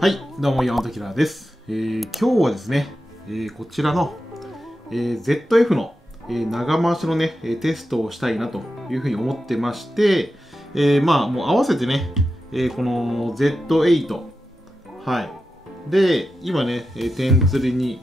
はい、どうも、山本キラです。えー今日はですね、えーこちらの、えー ZF の、えー長回しのね、えーテストをしたいなというふうに思ってまして、えーまあ、もう合わせてね、えーこの Z8、はい。で、今ね、えー点釣りに、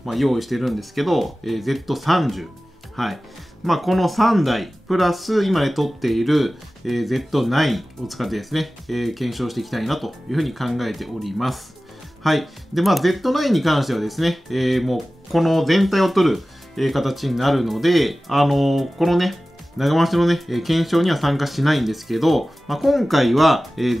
まあ、用意してるんですけど、えー Z30、はい。まあ、この3台、プラス今ね、撮っている、えー Z9 を使ってですね、えー検証していきたいなというふうに考えております。はい。で、まあ、Z9 に関してはですね、えーもう、この全体を取る、えー形になるので、あのこのね、長回しのね、えー検証には参加しないんですけど、まあ、今回は、えー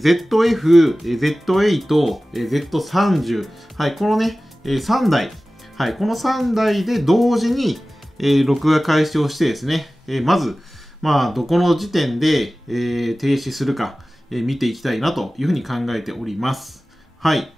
ZF、えー Z8、えー Z30、はい、このね、えー3台、はい、この3台で同時に、え録画開始をしてですね、えまず、まあ、どこの時点で、え停止するか、え見ていきたいなというふうに考えております。はい。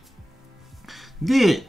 で、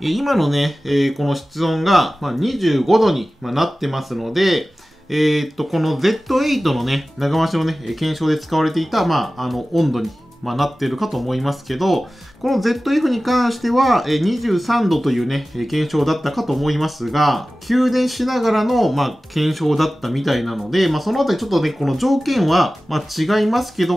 え今のね、えーこの室温が、まあ、25度に、まあ、なってますので、えーっと、この Z8 のね、長回しのね、検証で使われていた、まあ、あの、温度に、まあ、なっているかと思いますけど、この ZF に関しては、23度というね、検証だったかと思いますが、給電しながらの、まあ、検証だったみたいなので、まあ、そのあたりちょっとね、この条件は、まあ、違いますけど、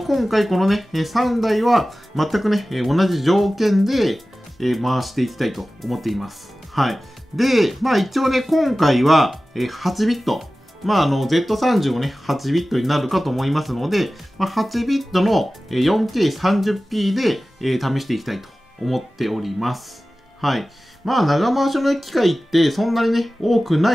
今回このね、3台は全くね、同じ条件で、え回していきたいと思っています。はい。で、まあ一応ね、今回は、え8ビット。まああの、Z30 もね、8ビットになるかと思いますので、まあ、8ビットの 4K30p で、えー試していきたいと思っております。はい。まあ、長回しの機械ってそんなにね、多くな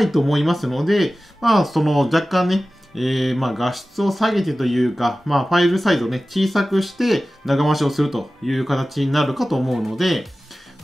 いと思いますので、まあ、その若干ね、えーまあ、画質を下げてというか、まあ、ファイルサイズをね、小さくして長回しをするという形になるかと思うので、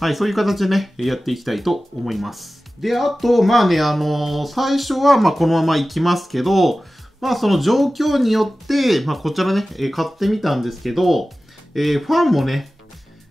はい、そういう形でね、やっていきたいと思います。で、あと、まあね、あのー最初は、まあ、このまま行きますけど、まあ、その状況によって、まあ、こちらね、えー買ってみたんですけど、えーファンもね、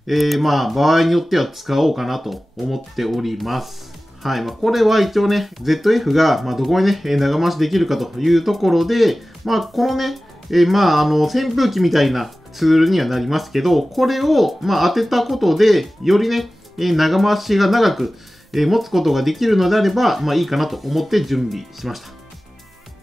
えーまあ、場合によっては使おうかなと思っております。はい。まあ、これは一応ね、ZF が、まあ、どこにね、え長回しできるかというところで、まあ、このね、えーまあ、あの、扇風機みたいなツールにはなりますけど、これを、まあ、当てたことで、よりね、え長回しが長く、えー持つことができるのであれば、まあ、いいかなと思って準備しました。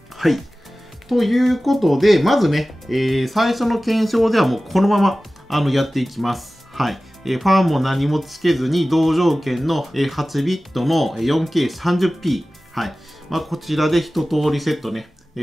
はい。ということで、まずね、えー最初の検証ではもうこのままあのやっていきます。はい。えーファンも何もつけずに同条件の8ビットの 4K30p。はい。まあ、こちらで一通りセットね、え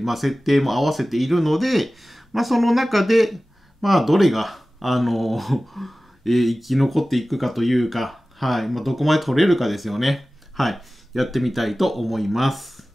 ーまあ、設定も合わせているので、まあ、その中で、まあ、どれが、あの えー生き残っていくかというか、はい。まあ、どこまで取れるかですよね。はい。やってみたいと思います。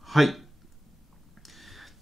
はい。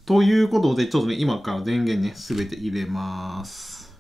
ということで、ちょっとね、今から電源ね、すべて入れます。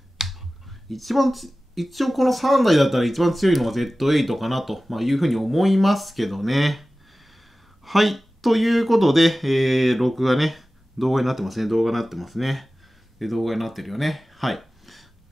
一番、一応この3台だったら一番強いのは Z8 かなと、まあ、いうふうに思いますけどね。はい。ということで、えー、録画ね、動画になってますね。動画になってますね。で動画になってるよね。はい。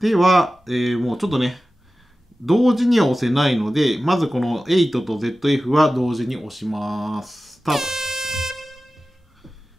では、えー、もうちょっとね、同時には押せないので、まずこの8と ZF は同時に押します。スタート。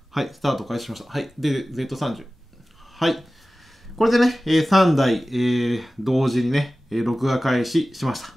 はい、スタート開始しました。はい、で、Z30。はい。これでね、3台、えー同時にね、録画開始しました。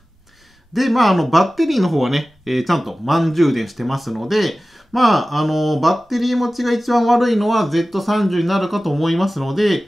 で、まあ、あの、バッテリーの方はね、えーちゃんと満充電してますので、まあ、あの、バッテリー持ちが一番悪いのは Z30 になるかと思いますので、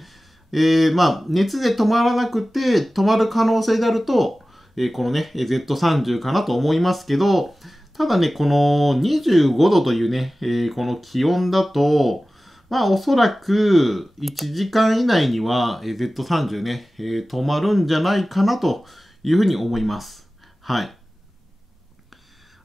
えーまあ、熱で止まらなくて、止まる可能性であると、えーこのね、Z30 かなと思いますけど、ただね、この25度というね、えーこの気温だと、まあおそらく1時間以内には Z30 ね、えー止まるんじゃないかなというふうに思います。はい。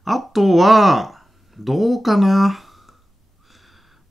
あとは、どうかな。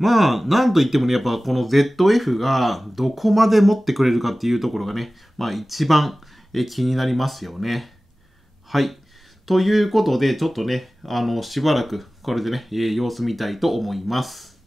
まあ、なんと言ってもね、やっぱこの ZF がどこまで持ってくれるかっていうところがね、まあ一番え気になりますよね。はい。ということで、ちょっとね、あの、しばらくこれでね、えー様子見たいと思います。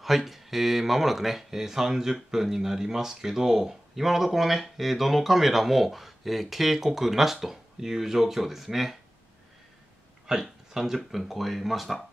はい。えー、間もなくね、えー30分になりますけど、今のところね、えーどのカメラも、えー警告なしという状況ですね。はい。30分超えました。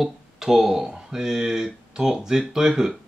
おっと、えー、っと、ZF、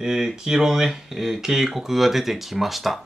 えー、黄色のね、えー、警告が出てきました。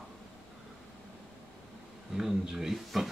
41分。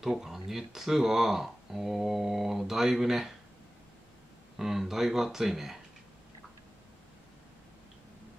どうかな？熱は、おだいぶね、うん、だいぶ暑いね。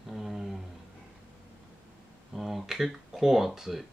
うん。あ結構暑い。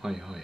はいはいはいはい。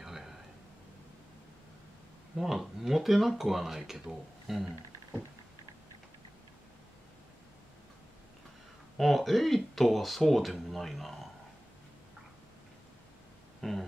まあ、持てなくはないけど、うん。あ、8はそうでもないな。うん。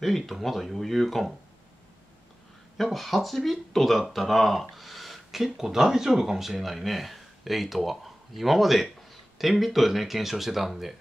8まだ余裕かも。やっぱ8ビットだったら結構大丈夫かもしれないね。8は。今まで10ビットでね、検証してたんで。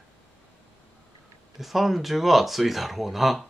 で、30は熱いだろうな。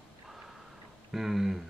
うん。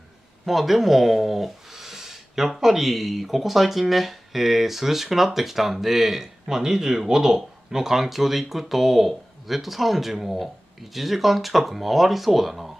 まあでも、やっぱり、ここ最近ね、えー、涼しくなってきたんで、まあ、25度の環境で行くと、Z30 も1時間近く回りそうだな。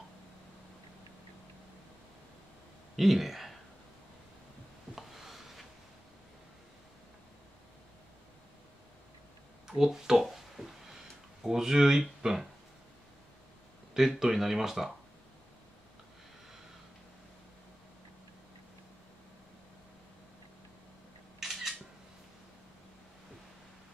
いいね。おっと、51分。デッドになりました。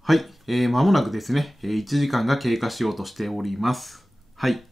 はい。えー、間もなくですね、1時間が経過しようとしております。はい。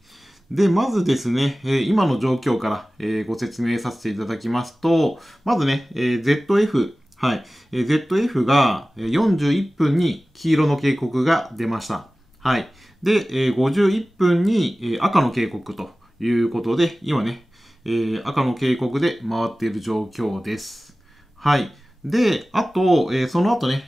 で、まずですね、え、今の状況から、え、ご説明させていただきますと、まずね、え、ZF、はい、え、ZF が41分に黄色の警告が出ました。はい。で、え、51分に、え、赤の警告ということで、今ね、え、赤の警告で回っている状況です。はい。で、あと、え、その後ね、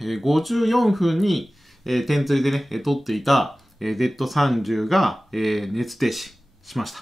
54分に、え、点釣りでね、撮っていた、え、Z30 が、え、熱停止しました。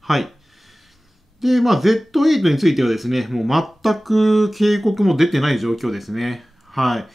はい。で、まあ、Z8 についてはですね、もう全く警告も出てない状況ですね。はい。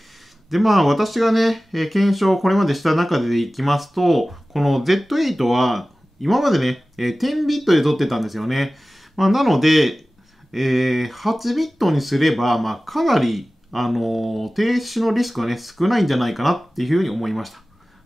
で、まあ、私がね、え、検証をこれまでした中でいきますと、この Z8 は、今までね、え、10ビットで撮ってたんですよね。まあ、なので、えー、8ビットにすれば、まあ、かなり、あのー、停止のリスクはね、少ないんじゃないかなっていうふうに思いました。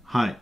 はい。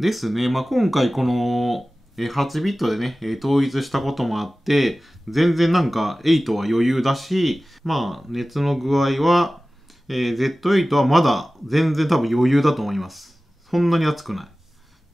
ですね。まあ、今回この、8ビットでね、統一したこともあって、全然なんか8は余裕だし、まあ、熱の具合は、えー、Z8 はまだ全然多分余裕だと思います。そんなに熱くない。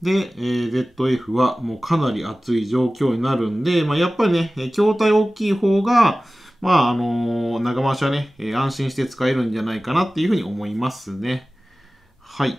で、えー、ZF はもうかなり熱い状況になるんで、まあ、やっぱりね、筐体大きい方が、まあ、あのー、長回しはね、安心して使えるんじゃないかなっていうふうに思いますね。はい。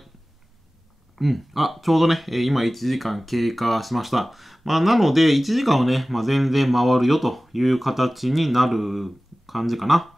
うん。あ、ちょうどね、今1時間経過しました。まあ、なので、1時間はね、まあ、全然回るよという形になる感じかな。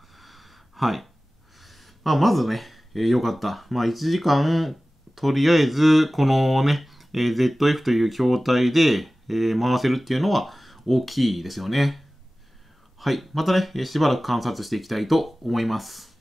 はい。まあ、まずね、えー、よかった。まあ、1時間、とりあえず、このね、えー、ZF という筐体で、えー、回せるっていうのは大きいですよね。はい。またね、しばらく観察していきたいと思います。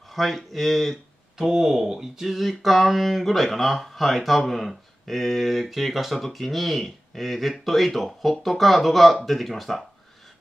はい。えー、と、1時間ぐらいかな。はい。多分、えー、経過した時に、えー、Z8、ホットカードが出てきました。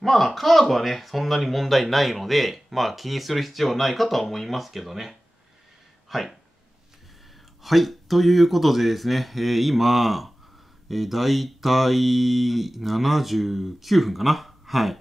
まあ、カードはね、そんなに問題ないので、まあ、気にする必要ないかとは思いますけどね。はい。はい。ということでですね、えー、今、えー、だいたい79分かなはい。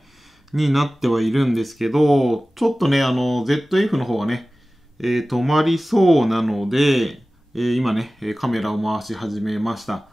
になってはいるんですけど、ちょっとね、あの、ZF の方がね、えー、止まりそうなので、えー、今ね、カメラを回し始めました。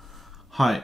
はい。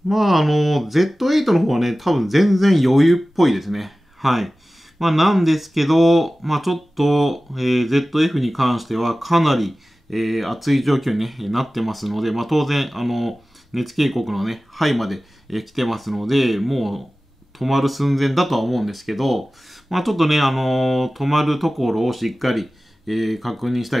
まあ、あの、Z8 の方はね、多分全然余裕っぽいですね。はい。まあ、なんですけど、まあ、ちょっと、えー、ZF に関してはかなり、えー、暑い状況に、ね、なってますので、まあ、当然、あの、熱警告のね、ハイまで、えー、来てますので、もう止まる寸前だとは思うんですけど、まあ、ちょっとね、あのー、止まるところをしっかり、えー、確認した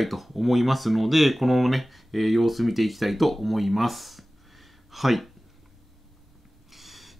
いと思いますので、このね、えー、様子見ていきたいと思います。はい。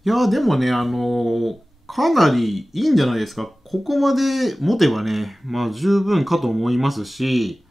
いや、でもね、あのかなりいいんじゃないですか。ここまで持てばね、まあ十分かと思いますし、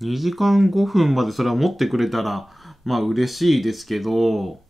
2時間5分までそれは持ってくれたら、まあ嬉しいですけど、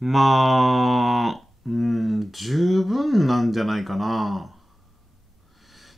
まあ、うん、十分なんじゃないかな。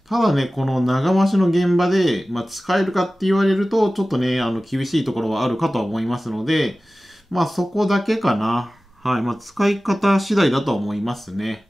ただね、この長増しの現場で、まあ、使えるかって言われると、ちょっとね、あの、厳しいところはあるかとは思いますので、まあ、そこだけかな。はい。まあ、使い方次第だとは思いますね。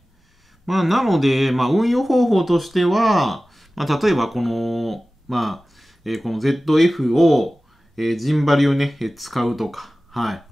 まあ、なので、まあ、運用方法としては、まあ、例えばこの、まあ、えー、この ZF を、えー、ジンバリをね、えー、使うとか、はい。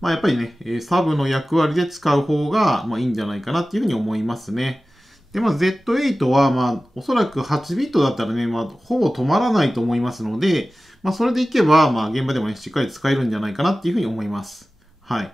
まあ、やっぱりね、サブの役割で使う方が、まあ、いいんじゃないかなっていうふうに思いますね。で、まあ、Z8 は、まあ、おそらく8ビットだったらね、まあ、ほぼ止まらないと思いますので、まあ、それでいけば、まあ、現場でもね、しっかり使えるんじゃないかなっていうふうに思います。はい。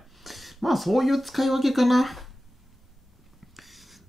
まあ、そういう使い分けかな。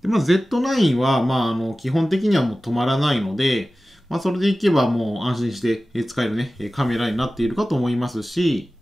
で、まあ、Z9 は、まあ、あの、基本的にはもう止まらないので、まあ、それでいけばもう安心して使えるね、カメラになっているかと思いますし、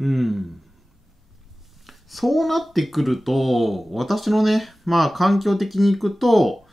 うん。そうなってくると、私のね、まあ環境的に行くと、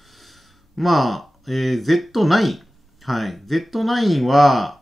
まあ、えー、Z9。はい。Z9 は、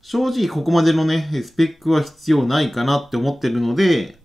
正直ここまでのね、スペックは必要ないかなって思ってるので、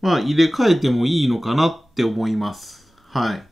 まあ入れ替えてもいいのかなって思います。はい。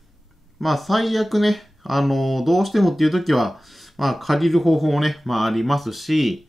まあ最悪ね、あのー、どうしてもっていう時は、まあ借りる方法もね、まあありますし、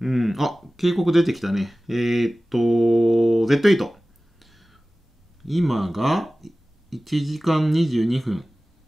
うん、あ、警告出てきたね。えー、っと、Z8。今が1時間22分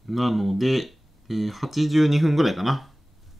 なので、えー、82分ぐらいかな。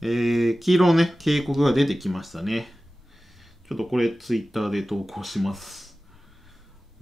えー、黄色のね、警告が出てきましたね。ちょっとこれツイッターで投稿します。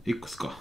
X か。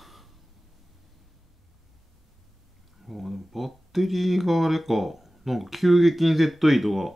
あバッテリーがあれか。なんか急激に Z8 が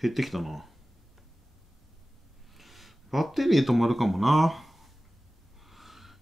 減ってきたな。バッテリー止まるかもな。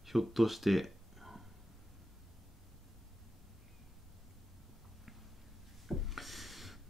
ひょっとして。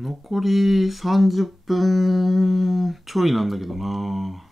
残り30分ちょいなんだけどな。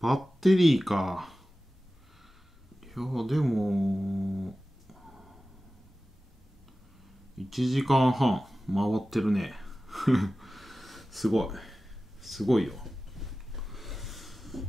バッテリーか。いや、でも、1時間半回ってるね。すごい。すごいよ。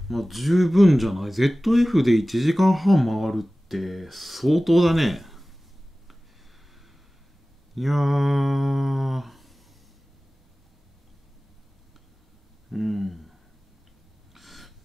まあ、十分じゃない ?ZF で1時間半回るって相当だね。いや。うん。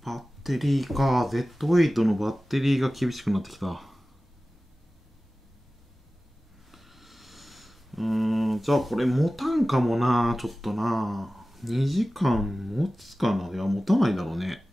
バッテリーか。Z8 のバッテリーが厳しくなってきた。うん、じゃあこれ持たんかもな、ちょっとな。2時間持つかな。いや、持たないだろうね。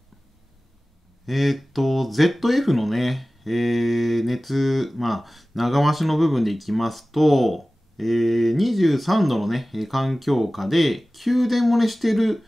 えっ、と、ZF のね、えー、熱、まあ、長回しの部分でいきますと、えー、23度のね、環境下で、給電もね、してるっ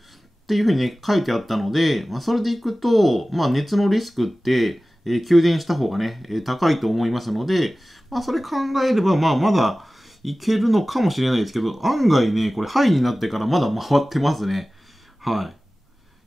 ていうふうにね、書いてあったので、まあ、それでいくと、まあ、熱のリスクって、えー、給電した方がね、え高いと思いますので、まあ、それ考えれば、まあ、まだいけるのかもしれないですけど、案外ね、これ、ハイになってからまだ回ってますね。は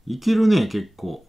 い。いけるね、結構。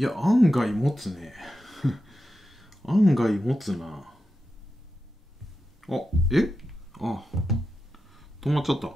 いや、案外持つね。案外持つな。あ、え？あ、止まっちゃった。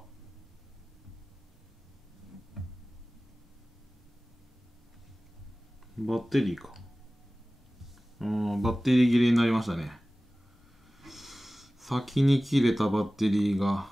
バッテリーか。うん、バッテリー切れになりましたね。先に切れたバッテリーが。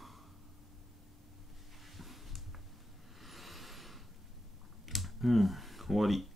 うん、終わり。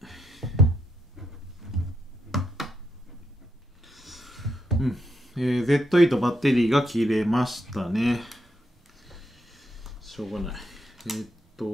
うん。えー、Z8 バッテリーが切れましたね。しょうがない。えー、っと、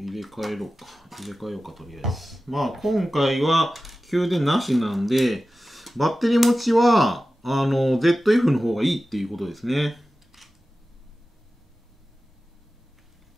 入れ替えろうか。入れ替えようか、とりあえず。まあ、今回は給電なしなんで、バッテリー持ちは、あの、ZF の方がいいっていうことですね。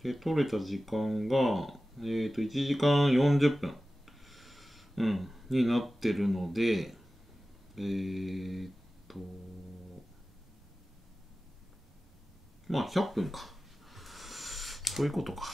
で、取れた時間が、えっ、ー、と、1時間40分、うん、になってるので、えー、と、まあ100分か。そういうことか。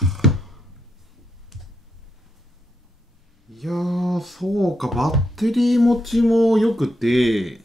いやー、そうか、バッテリー持ちも良くて、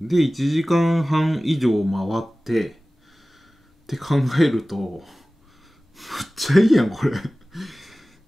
で、1時間半以上回って、って考えると、むっちゃいいやん、これ。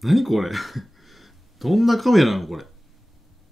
何これ。どんなカメラなの、これ。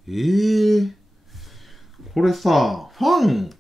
ええー、これさ、ファン、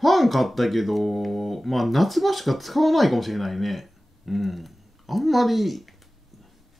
ファン買ったけど、まあ夏場しか使わないかもしれないね。うん。あんまり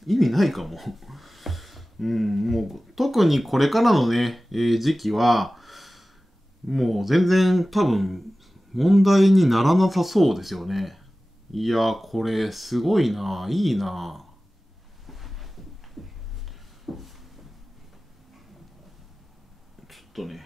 意味ないかも。うん、もう特にこれからのね、えー、時期は、もう全然多分問題にならなさそうですよね。いやこれすごいな、いいな。ちょっとね、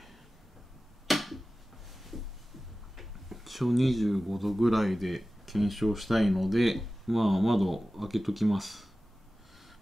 応25度ぐらいで検証したいので、まあ窓開けときます。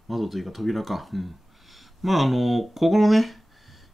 窓というか扉か。うん。まああの、ここのね、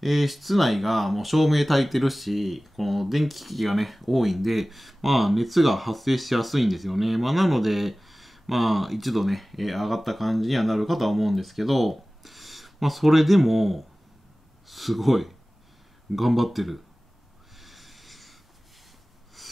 えー、室内がもう照明焚いてるし、この電気機器がね、多いんで、まあ熱が発生しやすいんですよね。まあなので、まあ一度ね、えー、上がった感じにはなるかとは思うんですけど、まあそれでも、すごい、頑張ってる。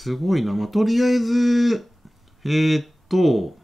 すごいな。まあとりあえず、えー、っと、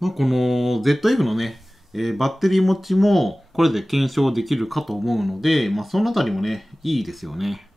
まあこの ZF のね、えー、バッテリー持ちもこれで検証できるかと思うので、まあ、そのあたりもね、いいですよね。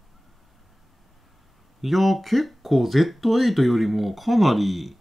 いや結構 Z8 よりもかなり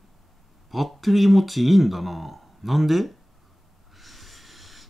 バッテリー持ちいいんだな。なんで？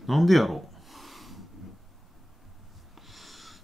なんでやろ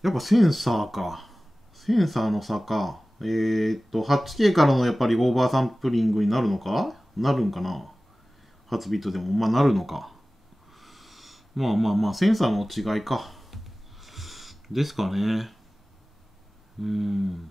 やっぱセンサーか。センサーの差か。えー、っと、8K からのやっぱりオーバーサンプリングになるのか？なるんかな ?8 ビットでも、まあなるのか。まあまあまあ、センサーの違いか。ですかね。うん。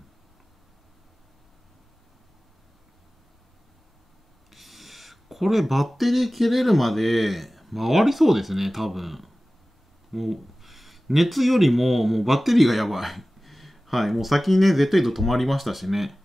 これバッテリー切れるまで回りそうですね、多分。もう、熱よりももうバッテリーがやばい。はい、もう先にね、Z8 止まりましたしね。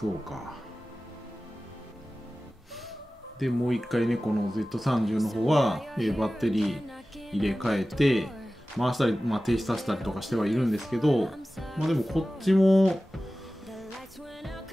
そうか。でもう一回ねこの Z30 の方は、えー、バッテリー入れ替えて回したり、まあ、停止させたりとかしてはいるんですけどまあでもこっちも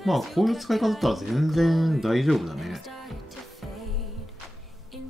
まあこういう使い方だったら全然大丈夫だね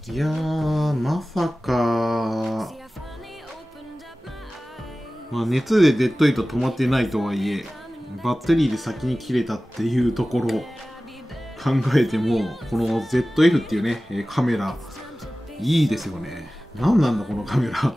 いやーまさかまあ熱でデッドイート止まってないとはいえバッテリーで先に切れたっていうところ考えてもこの ZF っていうねカメラいいですよね。何なんだこのカメラ。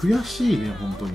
悔しいね本当に。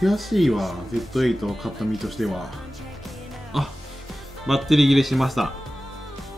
悔しいわ Z8 を買った身としては。あバッテリー切れしました。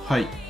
はい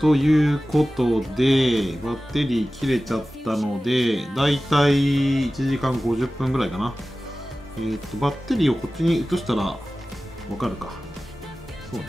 ということでバッテリー切れちゃったのでだいたい1時間50分ぐらいかなえー、っと、バッテリーをこっちに移したらわかるか。そうね。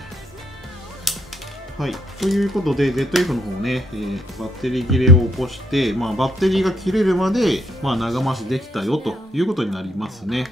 はい。ということで、ZF の方ね、えー、バッテリー切れを起こして、まあ、バッテリーが切れるまで、まあ、長回しできたよということになりますね。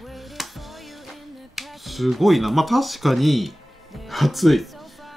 すごいな。まあ、確かに、熱い。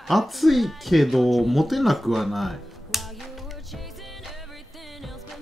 熱いけど、持てなくはない。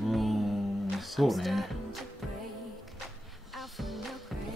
うーん、そうね。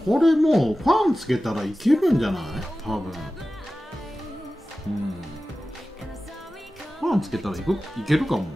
これもうファンつけたらいけるんじゃない？多分。うん。ファンつけたらいくいけるかも。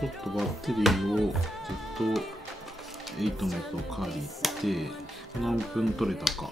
ちょっとバッテリーをずっと8のやつを借りて何分取れたか。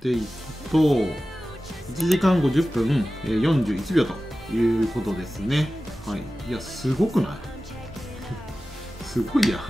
でいくと1時間50分41秒ということですね。はい。いやすごくない？すごいやん。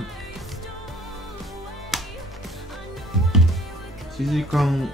1時間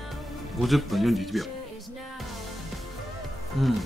50分41秒。うん。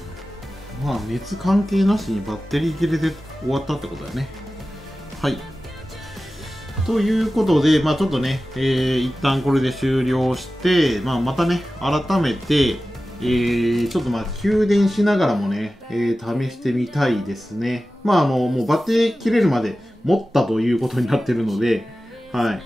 まあ熱関係なしにバッテリー切れで終わったってことだよね。はい。ということで、まあ、ちょっとね、えー、一旦これで終了して、まあ、またね、改めて、えー、ちょっとまあ、給電しながらもね、えー、試してみたいですね。まあ、あの、もうバッテ切れるまで持ったということになってるので、はい。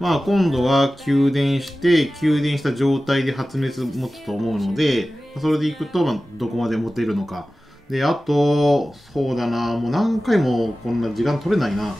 まあ今度は給電して、給電した状態で発熱持つと思うので、それでいくと、まあ、どこまで持てるのか。で、あと、そうだな、もう何回もこんな時間取れないな。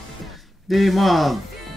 で、まあ、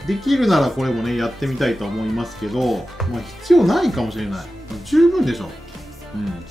できるならこれもね、やってみたいと思いますけど、まあ必要ないかもしれない。十分でしょ。うん。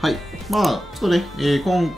はい。まあ、ちょっとね、えー、今、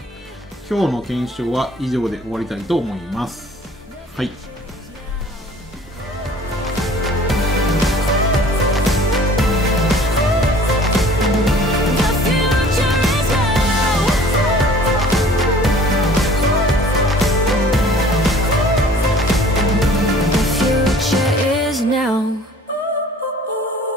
今日の検証は以上で終わりたいと思います。はい。